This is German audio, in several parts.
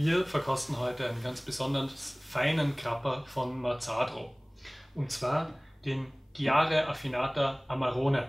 Wir verkosten heute einen ganz besonders feinen Krapper von Mazzadro. Und zwar den Chiare Affinata Amarone.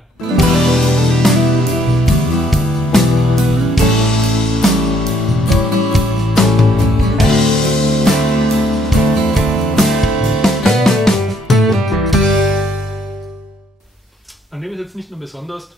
An dem ist jetzt nicht nur besonders,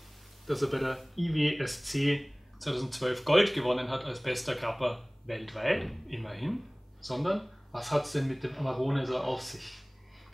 dass er bei der IWSC 2012 Gold gewonnen hat als bester Krapper weltweit, immerhin, sondern was hat es denn mit dem Amarone so auf sich?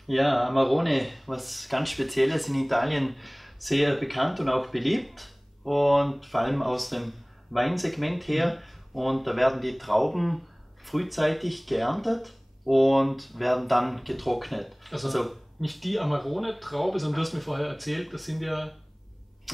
Ja, Amarone, was ganz Spezielles in Italien, sehr bekannt und auch beliebt und vor allem aus dem Weinsegment her. Und da werden die Trauben frühzeitig geerntet und werden dann getrocknet. Also, also nicht die Amarone-Traube, sondern du hast mir vorher erzählt, das sind ja.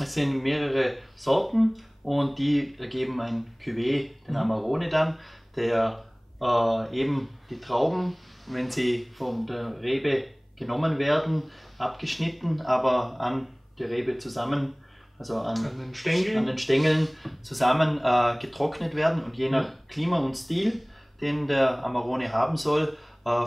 Es sind mehrere Sorten und die ergeben ein Cuvée, den mhm. Amarone dann, der äh, eben die Trauben, wenn sie von der Rebe genommen werden, abgeschnitten, aber an der Rebe zusammen, also an, an, den, Stängeln. An den Stängeln zusammen äh, getrocknet werden und je nach Klima und Stil, den der Amarone haben soll, äh,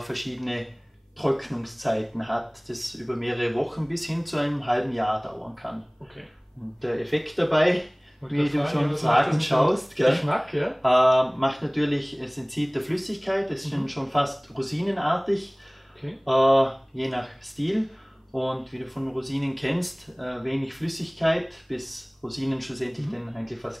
verschiedene Trocknungszeiten hat, das über mehrere Wochen bis hin zu einem halben Jahr dauern kann. Okay. Und der Effekt dabei wie du schon sagen schaust, Geschmack, ja? äh, macht natürlich, es entzieht der Flüssigkeit, es ist mhm. schon fast rosinenartig, okay. äh, je nach Stil. Und wie du von Rosinen kennst, äh, wenig Flüssigkeit, bis Rosinen schlussendlich mhm. dann eigentlich fast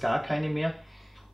gar keine mehr.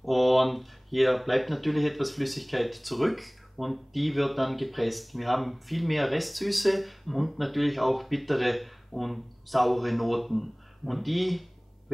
Und hier bleibt natürlich etwas Flüssigkeit zurück und die wird dann gepresst. Wir haben viel mehr Restsüße mhm. und natürlich auch bittere und saure Noten. Und mhm. die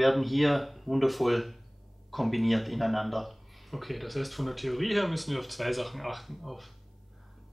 werden hier wundervoll kombiniert ineinander. Okay, das heißt von der Theorie her müssen wir auf zwei Sachen achten. Auf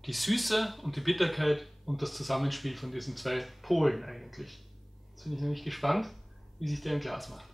die Süße und die Bitterkeit und das Zusammenspiel von diesen zwei Polen eigentlich. Jetzt bin ich nämlich gespannt, wie sich der im Glas macht.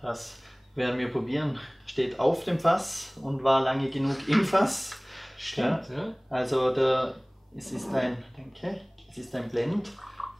Das werden wir probieren. Steht auf dem Fass und war lange genug im Fass. Stimmt, ja. ja. Also der, es ist ein, denke, es ist ein Blend.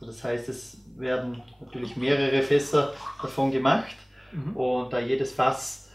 Also das heißt, es werden natürlich mehrere Fässer davon gemacht mhm. und da jedes Fass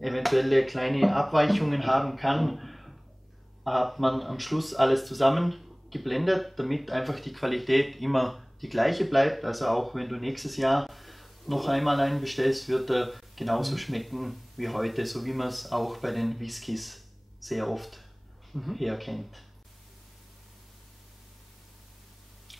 eventuelle kleine Abweichungen haben kann, hat man am Schluss alles zusammen geblendet, damit einfach die Qualität immer die gleiche bleibt. Also auch wenn du nächstes Jahr noch einmal einen bestellst, wird er genauso mhm. schmecken wie heute, so wie man es auch bei den Whiskys sehr oft mhm. herkennt.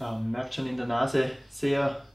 Ähm, merkt schon in der Nase sehr,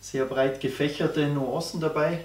sehr breit gefächerte Nuancen dabei.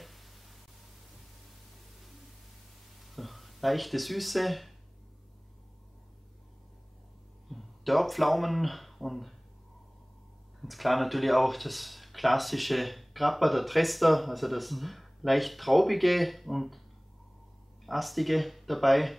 Leichte Süße, Dörrpflaumen und ganz klar natürlich auch das klassische Grappa, der Trester, also das mhm. leicht traubige und astige dabei.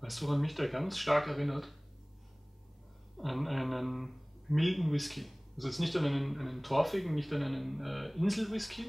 Weißt du, woran mich da ganz stark erinnert? An einen milden Whisky. Also jetzt nicht an einen, einen torfigen, nicht an einen äh, Insel-Whisky,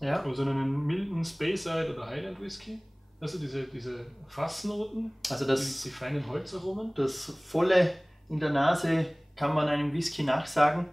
ja. sondern einen milden Speyside oder Highland Whisky. Also diese, diese Fassnoten, also das, die, die feinen Holzaromen. Das volle in der Nase kann man einem Whisky nachsagen,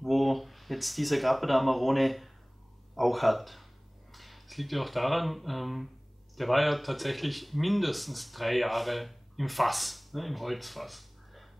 wo jetzt dieser Grappa d'Amarone auch hat. Es liegt ja auch daran, ähm, der war ja tatsächlich mindestens drei Jahre im Fass, ne, im Holzfass.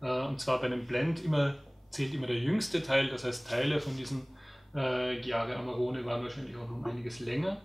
Äh, und zwar bei einem Blend immer, zählt immer der jüngste Teil, das heißt Teile von diesen äh, Chiare Amarone waren wahrscheinlich auch um einiges länger.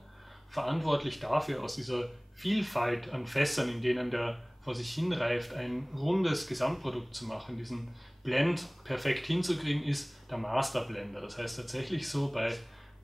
Verantwortlich dafür, aus dieser Vielfalt an Fässern, in denen der vor sich hinreift, ein rundes Gesamtprodukt zu machen, diesen Blend perfekt hinzukriegen, ist der Masterblender. Das heißt tatsächlich so, bei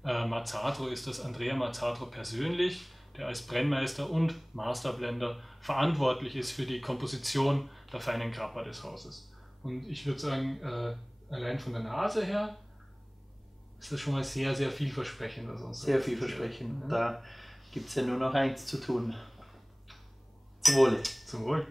äh, Mazzatro ist das Andrea Mazzatro persönlich, der als Brennmeister und Masterblender verantwortlich ist für die Komposition der feinen Grappa des Hauses. Und ich würde sagen, äh, allein von der Nase her ist das schon mal sehr, sehr vielversprechend. Also sehr vielversprechend. Ja. Da gibt es ja nur noch eins zu tun. Zum Wohle. Zum Wohl.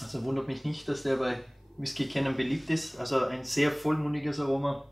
Also wundert mich nicht, dass der bei Whisky kennen beliebt ist. Also ein sehr vollmundiges Aroma.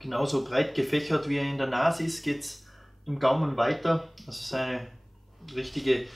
Genauso breit gefächert wie er in der Nase ist, geht es im Gaumen weiter. Also seine richtige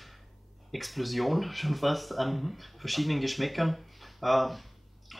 Explosion schon fast an mhm. verschiedenen Geschmäckern. Äh,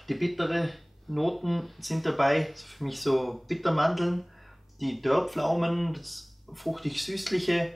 die bittere Noten sind dabei, für mich so Bittermandeln, die Dörrpflaumen, das fruchtig-süßliche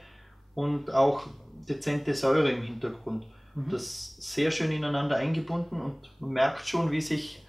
und auch dezente Säure im Hintergrund. Mhm. Das sehr schön ineinander eingebunden und man merkt schon, wie sich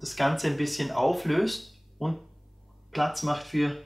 das Ganze ein bisschen auflöst und Platz macht für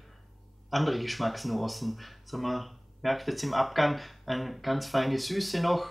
andere Geschmacksnuancen. Also man merkt jetzt im Abgang eine ganz feine Süße noch.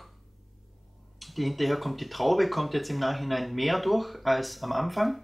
Die hinterher kommt, die Traube kommt jetzt im Nachhinein mehr durch als am Anfang.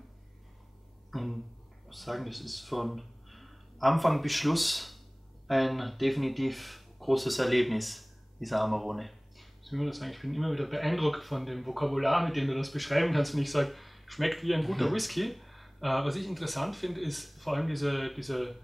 Und sagen, das ist von Anfang bis Schluss ein definitiv großes Erlebnis, dieser Amarone. Ich bin immer wieder beeindruckt von dem Vokabular, mit dem du das beschreiben kannst, wenn ich sage, schmeckt wie ein guter mhm. Whisky. Äh, was ich interessant finde, ist vor allem diese, diese,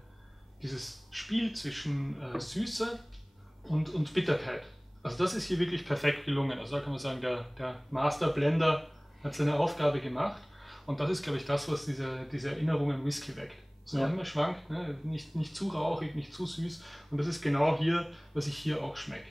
dieses Spiel zwischen äh, Süße und, und Bitterkeit. Also das ist hier wirklich perfekt gelungen. Also da kann man sagen, der, der Master Blender hat seine Aufgabe gemacht. Und das ist, glaube ich, das, was diese, diese Erinnerung an Whisky weckt. So ja. immer schwankt, ne? nicht, nicht zu rauchig, nicht zu süß. Und das ist genau hier, was ich hier auch schmecke.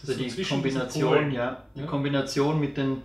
Also die Kombination, ja, die ja? Kombination mit den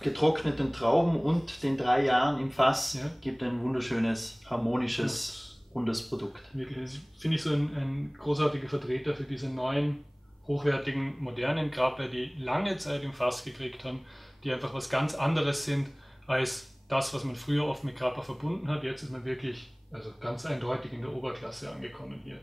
getrockneten Trauben und den drei Jahren im Fass ja. gibt ein wunderschönes, harmonisches, rundes Produkt. Wirklich, das finde ich so ein, ein, großartiger Vertreter für diese neuen, hochwertigen, modernen Grapper, die lange Zeit im Fass gekriegt haben, die einfach was ganz anderes sind als das, was man früher oft mit Grappa verbunden hat. Jetzt ist man wirklich also ganz eindeutig in der Oberklasse angekommen hier.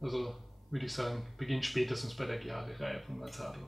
Also würde ich sagen, beginnt spätestens bei der Chiari-Reihe von Mazzaro.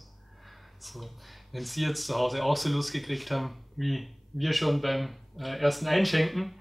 So. Wenn Sie jetzt zu Hause auch so Lust gekriegt haben, wie wir schon beim äh, ersten Einschenken,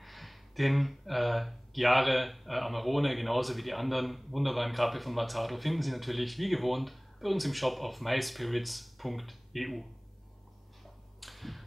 den äh, Chiare äh, Amarone, genauso wie die anderen wunderbaren Grappe von Mazzaro, finden Sie natürlich wie gewohnt bei uns im Shop auf myspirits.eu.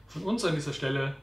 Von uns an dieser Stelle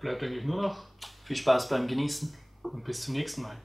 bleibt eigentlich nur noch viel Spaß beim Genießen und bis zum nächsten Mal.